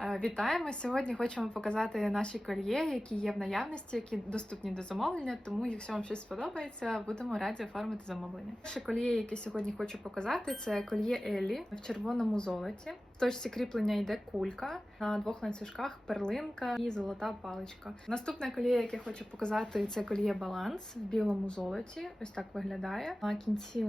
Е, Вітаємо! Сьогодні хочемо показати наші кольє, які є в наявності, які доступні до замовлення. Тому, якщо вам щось сподобається, будемо раді оформити замовлення. Перше кольє, яке сьогодні хочу показати, це кольє Елі в червоному золоті. Точці кріплення йде кулька на двох ланцюжках, перлинка і золота паличка. Наступне кольє, яке хочу показати, це кольє баланс в білому золоті. Ось так виглядає. На кінці у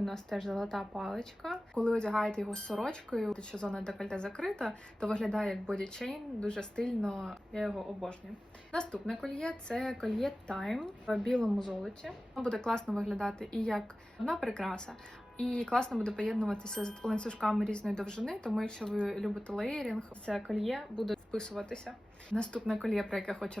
нас теж золота паличка. Коли одягаєте його з сорочкою, що зона декольте закрита, то виглядає як бодічейн, дуже стильно. Я його обожнюю. Наступне кольє це кольє Time в білому золоті. Воно буде класно виглядати і як одна прикраса. І класно буде поєднуватися з ланцюжками різної довжини, тому якщо ви любите леєрінг, це кольє буде вписуватися. Наступне кольє, про яке хочу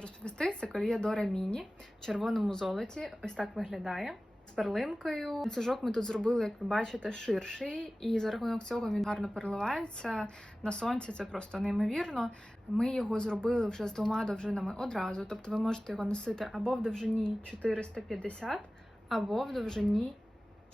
розповісти, це кольє Дора Міні в червоному золоті. Ось так виглядає. З перлинкою ланцюжок ми тут зробили, як ви бачите, ширший, і за рахунок цього він гарно переливається на сонці. Це просто неймовірно. Ми його зробили вже з двома довжинами одразу. Тобто ви можете його носити або в довжині 450, або в довжині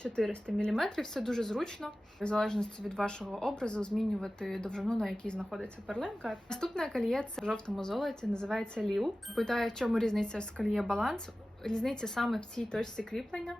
400 мм. Це дуже зручно, в залежності від вашого образу, змінювати довжину, на якій знаходиться перлинка. Наступне кольє це в жовтому золоті, називається Ліл. Питає, в чому різниця з кольє баланс? Різниця саме в цій точці кріплення.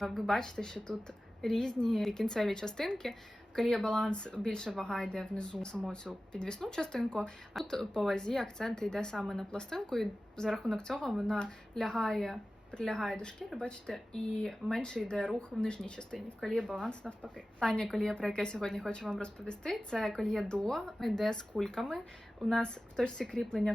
Ви бачите, що тут різні кінцеві частинки. Кольє баланс більше вага йде внизу саму цю підвісну частинку. А тут по вазі акцент йде саме на пластинку, і за рахунок цього вона лягає, прилягає до шкіри, бачите, і менше йде рух в нижній частині. В коліє баланс навпаки. Останнє коліє, про яке сьогодні хочу вам розповісти, це кольє дуо, йде з кульками. У нас в точці кріплення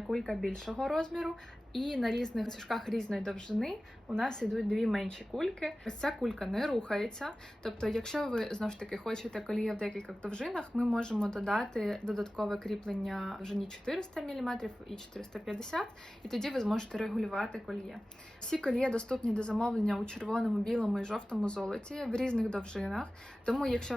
кулька більшого розміру. І на різних цюжках різної довжини у нас йдуть дві менші кульки. Ось ця кулька не рухається. Тобто, якщо ви знову ж таки хочете коліє в декількох довжинах, ми можемо додати додаткове кріплення довжині 400 мм і 450 і тоді ви зможете регулювати кольє. Всі кольє доступні до замовлення у червоному, білому і жовтому золоті в різних довжинах. Тому, якщо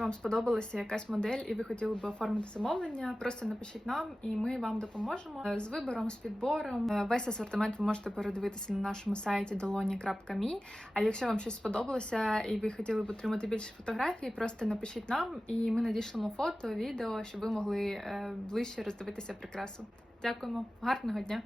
вам сподобалася якась модель і ви хотіли би оформити замовлення, просто напишіть нам, і ми вам допоможемо з вибором, з підбором. Весь асортимент ви можете передивитися на нашому сайті doloni.me. А якщо вам щось сподобалося і ви хотіли б отримати більше фотографій, просто напишіть нам, і ми надішлемо фото, відео, щоб ви могли е, ближче роздивитися прикрасу. Дякуємо, гарного дня!